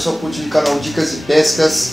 Pessoal curte do canal Dicas e Pescas.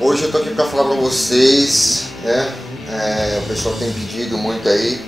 Hoje eu tô aqui para falar para vocês, né? É, o pessoal tem pedido muito aí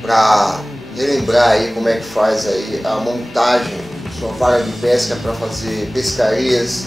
para relembrar aí como é que faz aí a montagem sua vara de pesca para fazer pescarias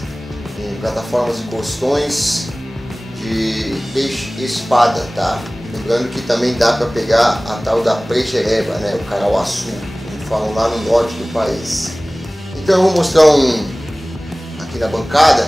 em plataformas e costões de peixe espada, tá? Lembrando que também dá para pegar a tal da prejereba, né? O carauaçu, que falam lá no norte do país. Então eu vou mostrar um aqui na bancada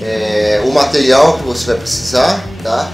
é, o material que você vai precisar, tá?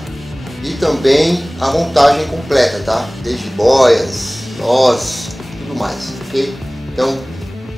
E também a montagem completa, tá? Desde boias, nós, tudo mais, ok? Então,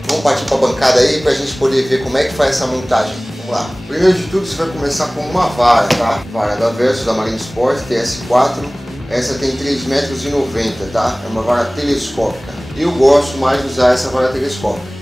vamos partir para a bancada aí para a gente poder ver como é que faz essa montagem. Vamos lá. Primeiro de tudo, você vai começar com uma vara, tá? Vara da Versus, da Marine Sport, TS4. Essa tem 3,90 metros, tá? É uma vara telescópica. Eu gosto mais de usar essa vara telescópica.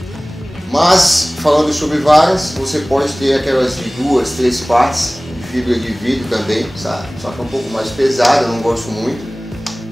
Mas, falando sobre varas, você pode ter aquelas de duas, três partes, de fibra de vidro também, sabe? só que é um pouco mais pesada, não gosto muito.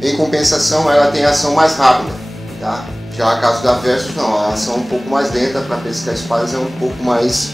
Em compensação, ela tem ação mais rápida, tá? Já a caso da Versus, não, a ação é um pouco mais lenta, para pescar espadas é um pouco mais,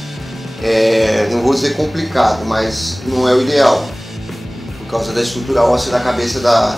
é, não vou dizer complicado, mas não é o ideal, por causa da estrutura óssea da cabeça da,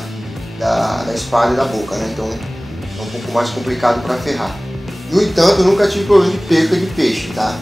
da, da espada e da boca, né? Então é um pouco mais complicado para ferrar. No entanto, eu nunca tive problema de perca de peixe, tá?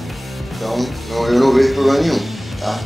Então, eu não vejo problema nenhum, tá?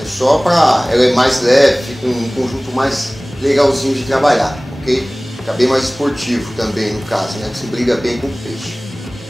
É só para ela é mais leve, fica um conjunto mais legalzinho de trabalhar, ok? Fica bem mais esportivo também no caso, né? Que você briga bem com o peixe,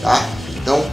tá? Então,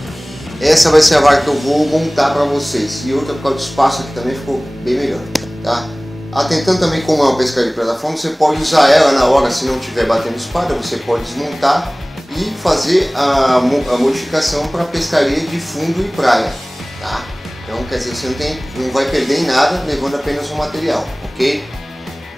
essa vai ser a vara que eu vou montar para vocês. E outra por causa do espaço aqui também ficou bem melhor, tá? Atentando também como é uma pescaria de plataforma, você pode usar ela na hora, se não estiver batendo espada, você pode desmontar e fazer a, a modificação para pescaria de fundo e praia, tá? Então quer dizer, você não, tem, não vai perder em nada levando apenas o material, ok?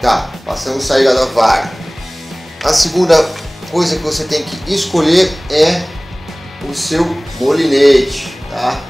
Tá, passamos saída da vara. A segunda coisa que você tem que escolher é o seu molinete, tá?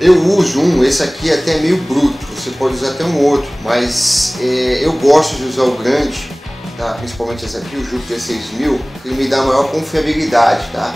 Eu uso um, esse aqui é até meio bruto, você pode usar até um outro, mas é, eu gosto de usar o grande tá? principalmente esse aqui, o Júpiter 6000, que me dá maior confiabilidade. Tá?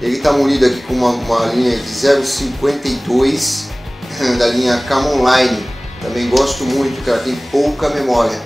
Ele está munido aqui com uma, uma linha de 0,52 da linha Camon Line. Também gosto muito, porque ela tem pouca memória.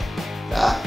Tá?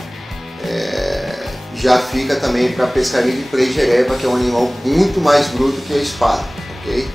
É, já fica também para pescaria de prejereba, que é um animal muito mais bruto que a espada. ok?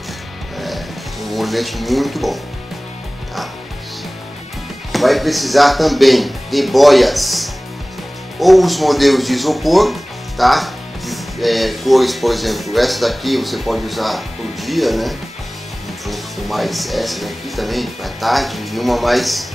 É, um molinete muito bom. Tá? Vai precisar também de boias ou os modelos de isopor, tá? É, cores, por exemplo, essa daqui você pode usar por dia, né? Com mais essa daqui também para tarde e uma mais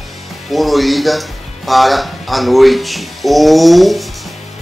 colorida para a noite. Ou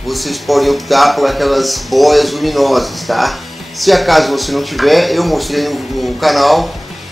vocês podem optar por aquelas boias luminosas, tá? Se acaso você não tiver, eu mostrei no, no canal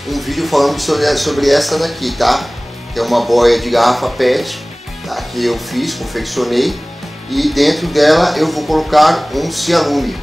um vídeo falando sobre, sobre essa daqui, tá? Que é uma boia de garrafa PET, tá? Que eu fiz, confeccionei e dentro dela eu vou colocar um cialume,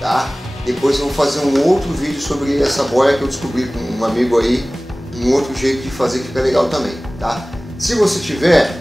tá? Depois eu vou fazer um outro vídeo sobre essa boia que eu descobri com um amigo aí, um outro jeito de fazer que fica legal também, tá? Se você tiver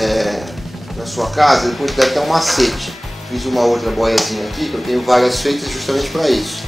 é, na sua casa, depois deve ter um macete. Fiz uma outra boiazinha aqui, que eu tenho várias feitas justamente para isso.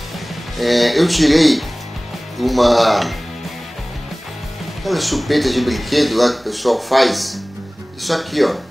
É, eu tirei uma aquela chupeta de brinquedo lá que o pessoal faz. Isso aqui, ó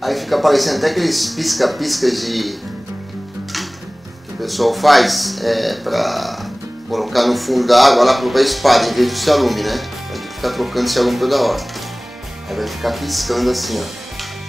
Aí fica parecendo até aqueles pisca-piscas de que o pessoal faz é, para colocar no fundo da água lá para a espada em vez do cialume, né? Vai ter que ficar trocando cialume toda hora. Aí vai ficar piscando assim, ó.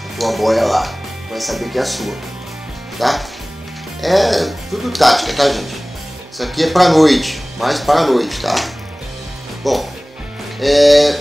A tua boia lá. Vai saber que é a sua. Tá? É tudo tática, tá gente? Isso aqui é para noite, mais para noite, tá? Bom, é,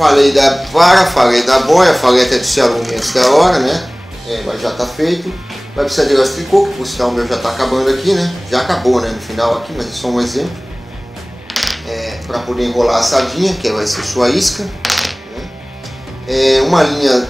falei da vara, falei da boia, falei até do cialume antes da hora, né? É, mas já está feito. Vai precisar de elástico, que por sinal o meu já está acabando aqui, né? Já acabou, né? No final aqui, mas é só um exemplo. É, para poder enrolar a sardinha, que vai ser sua isca. Né? É, uma linha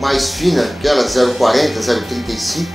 mais fina, aquela 0,40, 0,35,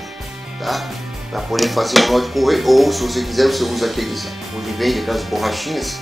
tá? Para poder fazer o nó de correr. Ou se você quiser, você usa aqueles onde vende aquelas borrachinhas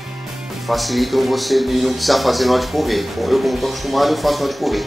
facilitam você de não precisar fazer nó de correr. Eu, como estou acostumado, eu faço nó de correr.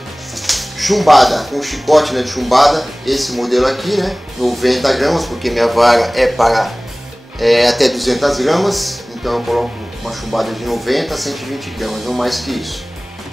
Chumbada, com chicote né, de chumbada, esse modelo aqui, né, 90 gramas, porque minha vara é para é, até 200 gramas, então eu coloco uma chumbada de 90 a 120 gramas, não mais que isso.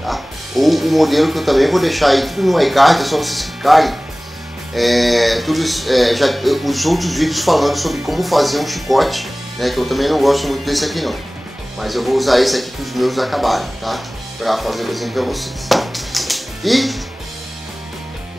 Tá? Ou o modelo que eu também vou deixar aí tudo no iCard, é só vocês clicarem. É, tudo, é, já, os outros vídeos falando sobre como fazer um chicote, né, que eu também não gosto muito desse aqui não. Mas eu vou usar esse aqui que os meus acabaram, tá? Para fazer o exemplo para vocês. E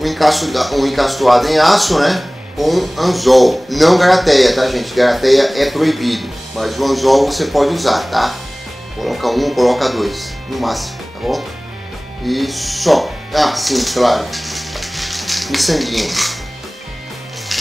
o, encasto, o encastoado em aço, né? Com anzol, não garateia, tá gente? Garateia é proibido, mas o anzol você pode usar, tá? Coloca um, coloca dois, no máximo, tá bom? E só. Ah, sim, claro. Miçanguinha.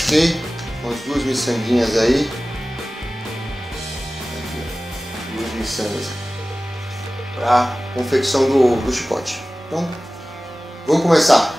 Ok? Umas duas miçanguinhas aí. Para confecção do, do chicote. Então, vamos começar.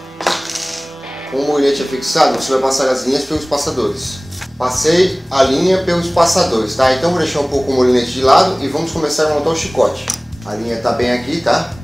Com o molinete fixado, você vai passar as linhas pelos passadores. Passei a linha pelos passadores, tá? Então vou deixar um pouco o molinete de lado e vamos começar a montar o chicote. A linha está bem aqui, tá?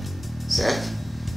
Certo?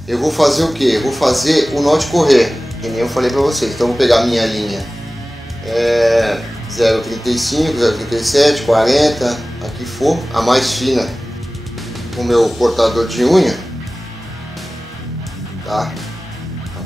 Eu vou fazer o que? Vou fazer o nó de correr, que nem eu falei para vocês. Então eu vou pegar a minha linha é, 0,35, 0,37, 40, aqui for, a mais fina com o meu cortador de unha, tá?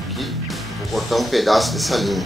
Aqui, vou cortar um pedaço dessa linha,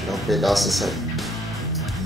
tirar um pedaço dessa linha.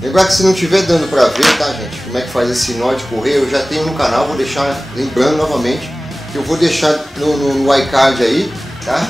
Lembrar que se não estiver dando para ver, tá gente, como é que faz esse nó de correr, eu já tenho no canal, vou deixar, lembrando novamente, que eu vou deixar no, no, no iCard aí, tá?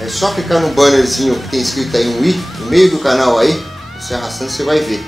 É só clicar no bannerzinho que tem escrito aí um i, no meio do canal aí, você arrastando você vai ver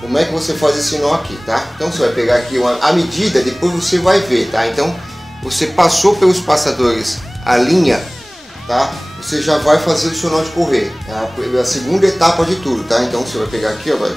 como é que você faz esse nó aqui, tá? Então você vai pegar aqui uma, a medida, depois você vai ver, tá? Então você passou pelos passadores a linha, tá? Você já vai fazer o seu nó de correr, é a, a segunda etapa de tudo, tá? Então você vai pegar aqui, ó, vai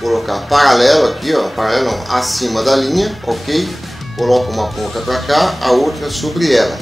colocar paralelo aqui, ó, paralelo não, acima da linha, ok? coloca uma ponta para cá, a outra sobre ela,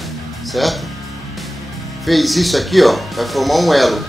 certo? Fez isso aqui, ó, vai formar um elo,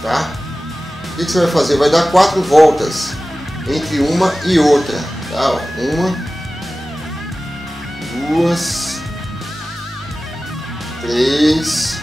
tá? O que, você vai fazer? Vai dar quatro voltas entre uma e outra, tá? Uma, duas, três,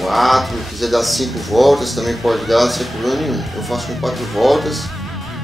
quatro. Se quiser dar cinco voltas, também pode dar sem problema nenhum. Eu faço com quatro voltas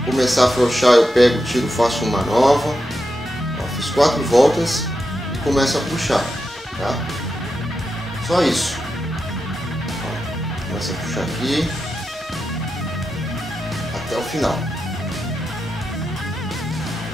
começar a afrouxar eu pego, tiro, faço uma nova. Ó, fiz quatro voltas e começo a puxar, tá? Só isso. Ó, começa a puxar aqui até o final.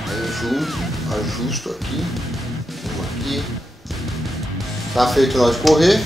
Aí eu junto, ajusto aqui, aqui. Tá feito nós correr,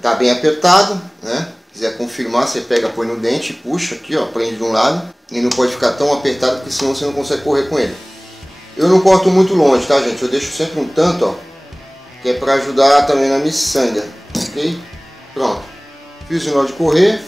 tá bem apertado, né? quiser confirmar, você pega, põe no dente, puxa aqui, ó, prende de um lado e não pode ficar tão apertado porque senão você não consegue correr com ele. Eu não corto muito longe, tá gente? Eu deixo sempre um tanto, ó, que é para ajudar também na miçanga, ok? Pronto. Fiz o nó de correr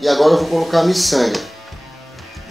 e agora eu vou colocar a miçanga.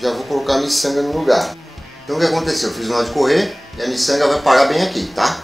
Já vou colocar a miçanga no lugar. Então o que aconteceu? Eu fiz o nó de correr e a miçanga vai parar bem aqui, tá?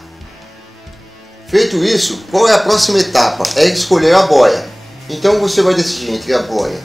Feito isso, qual é a próxima etapa? É escolher a boia. Então você vai decidir entre a boia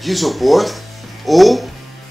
de isopor ou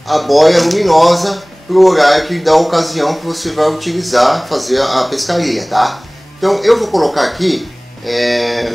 a boia luminosa para o horário que dá a ocasião que você vai utilizar fazer a pescaria, tá? Então eu vou colocar aqui é,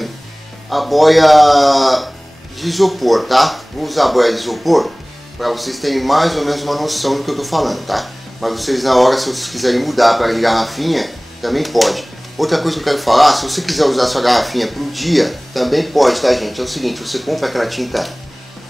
a boia de isopor, tá? Vou usar a boia de isopor para vocês terem mais ou menos uma noção do que eu estou falando, tá? Mas vocês na hora, se vocês quiserem mudar para garrafinha, também pode. Outra coisa que eu quero falar, se você quiser usar sua garrafinha para o dia, também pode, tá gente? É o seguinte, você compra aquela tinta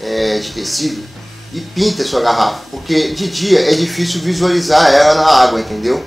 é, de tecido e pinta a sua garrafa, porque de dia é difícil visualizar ela na água, entendeu?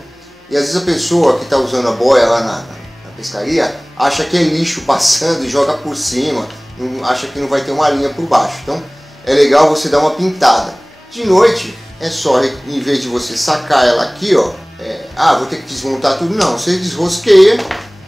E às vezes a pessoa que está usando a boia lá na, pescaria acha que é lixo passando e joga por cima, não, acha que não vai ter uma linha por baixo. Então é legal você dar uma pintada. De noite é só, em vez de você sacar ela aqui, ó, é, ah, vou ter que desmontar tudo. Não, você desrosqueia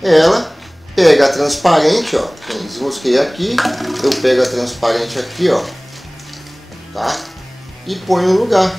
ela, pega a transparente, ó, desrosqueia aqui, eu pego a transparente aqui, ó, tá? E põe no lugar.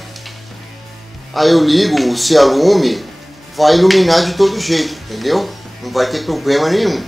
Aí eu ligo o cialume, vai iluminar de todo jeito, entendeu? Não vai ter problema nenhum.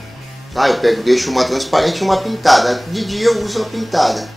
Tá? Eu pego, deixo uma transparente e uma pintada. De dia eu uso a pintada.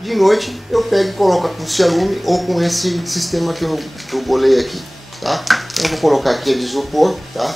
De noite eu pego e coloco com cialume ou com esse sistema que eu, que eu bolei aqui tá? Eu vou colocar aqui de isopor, tá?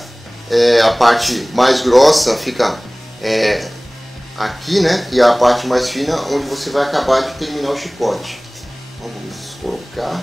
É, a parte mais grossa fica é, aqui, né? E a parte mais fina onde você vai acabar de terminar o chicote. Vamos colocar.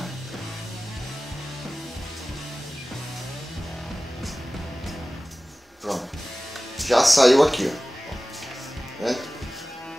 Já saiu aqui, ó. Né?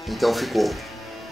Então ficou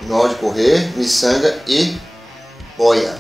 nó de correr, miçanga e boia,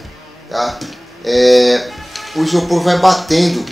tá? É, o isopor vai batendo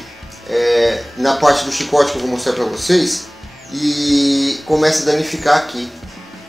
é, na parte do chicote que eu vou mostrar para vocês e começa a danificar aqui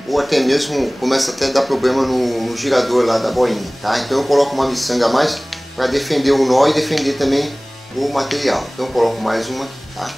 ou até mesmo começa até a dar problema no, no girador lá da boinha, tá? Então eu coloco uma miçanga a mais para defender o nó e defender também o material. Então eu coloco mais uma aqui, tá?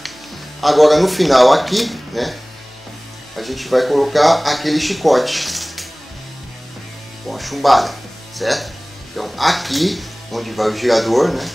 Agora no final aqui, né, a gente vai colocar aquele chicote com a chumbada, certo? Então aqui, onde vai o girador, né,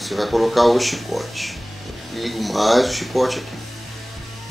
você vai colocar o chicote. Eu ligo mais o chicote aqui.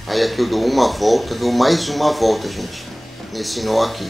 Aí aqui eu dou uma volta, dou mais uma volta, gente nesse nó aqui,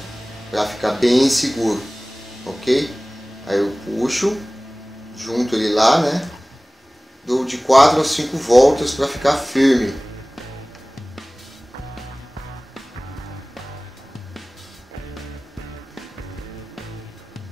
para ficar bem seguro, ok? Aí eu puxo, junto ele lá, né? Dou de 4 a 5 voltas para ficar firme.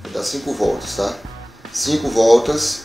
Vou dar 5 voltas, tá? 5 voltas,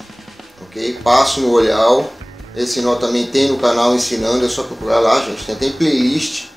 ok? Passo no olhal. Esse nó também tem no canal ensinando, é só procurar lá, gente. Tem, tem playlist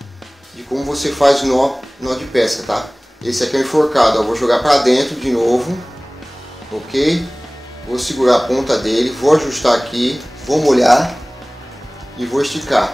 de como você faz nó, nó de pesca, tá? Esse aqui é o enforcado, eu vou jogar para dentro de novo, ok? Vou segurar a ponta dele, vou ajustar aqui, vou molhar e vou esticar.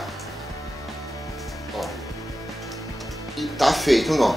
Ó. E tá feito o nó.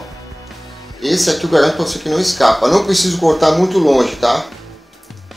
Esse aqui eu garanto para você que não escapa. Não preciso cortar muito longe, tá?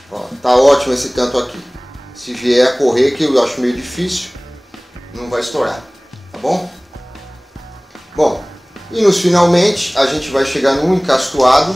Ó, tá ótimo esse tanto aqui. Se vier a correr, que eu acho meio difícil, não vai estourar, tá bom? Bom, e nos finalmente a gente vai chegar num encastoado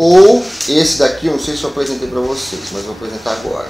ou esse daqui, eu não sei se eu apresentei para vocês, mas vou apresentar agora.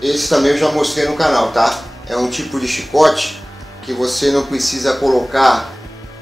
Esse também eu já mostrei no canal, tá? É um tipo de chicote que você não precisa colocar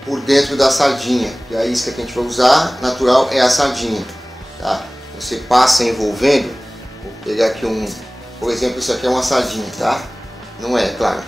por dentro da sardinha. E a isca que a gente vai usar, natural, é a sardinha, tá? Você passa envolvendo, vou pegar aqui um, por exemplo, isso aqui é uma sardinha, tá? Não é, claro.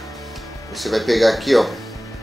Você vai pegar aqui, ó,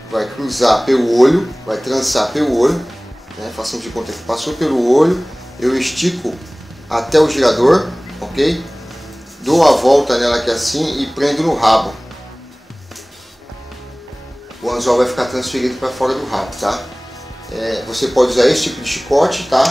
vai cruzar pelo olho, vai trançar pelo olho, né? façamos de conta que passou pelo olho, eu estico até o girador, ok? Dou a volta nela aqui assim e prendo no rabo. O anzol vai ficar transferido para fora do rabo, tá? É, você pode usar esse tipo de chicote, tá?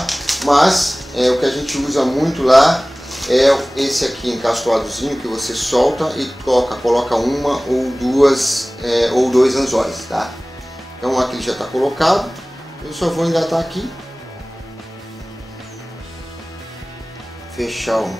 Mas é, o que a gente usa muito lá é esse aqui encastoadozinho que você solta e troca, coloca uma ou duas é, ou dois anzóis, tá? Então aqui já está colocado, eu só vou engatar aqui, fechar o,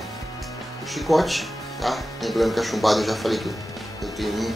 chicote, tá? Lembrando que a chumbada eu já falei que eu, eu tenho um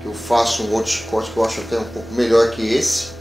que eu faço um outro chicote que eu acho até um pouco melhor que esse,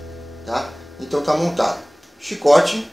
tá? Então tá montado, chicote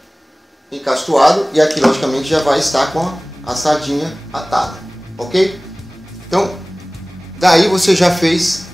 encastoado e aqui logicamente já vai estar com a a sardinha atada, ok? Então, daí você já fez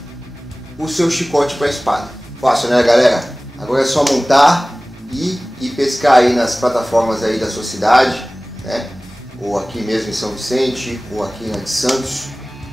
o seu chicote para espada. Fácil, né, galera? Agora é só montar e pescar aí nas plataformas aí da sua cidade, né? Ou aqui mesmo em São Vicente, ou aqui na de Santos.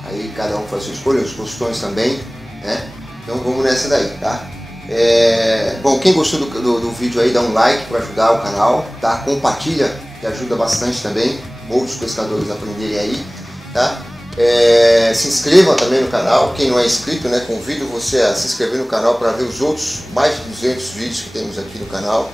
Aí cada um faz sua escolha, os postões também, né? Então vamos nessa daí, tá? É... Bom, quem gostou do, do, do vídeo aí, dá um like para ajudar o canal, tá? Compartilha, que ajuda bastante também outros pescadores aprenderem aí, tá? É, se inscrevam também no canal, quem não é inscrito, né, convido você a se inscrever no canal para ver os outros mais de 200 vídeos que temos aqui no canal,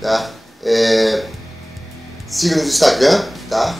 tá? É, siga no Instagram, tá?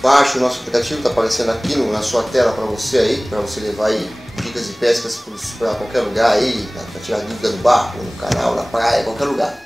Baixe o nosso aplicativo, está aparecendo aqui no, na sua tela para você aí, para você levar aí dicas de pescas para qualquer lugar aí, para tirar dúvida no barco, no canal, na praia, qualquer lugar.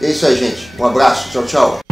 É isso aí, gente. Um abraço. Tchau, tchau.